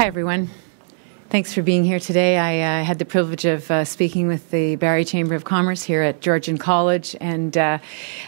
Hi, everyone. Thanks for being here today. I uh, had the privilege of uh, speaking with the Barrie Chamber of Commerce here at Georgian College, and uh,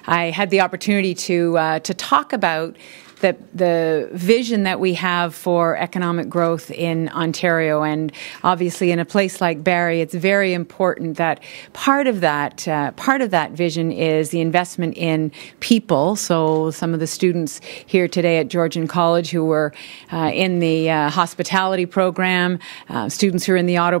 I had the opportunity to uh, to talk about the, the vision that we have for economic growth in Ontario. And obviously, in a place like Barrie, it's very important that part of that uh, part of that vision is the investment in people. So some of the students here today at Georgian College who were uh, in the uh, hospitality program, uh, students who are in the auto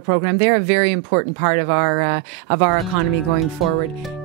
program, they're a very important part of our uh, of our economy going forward.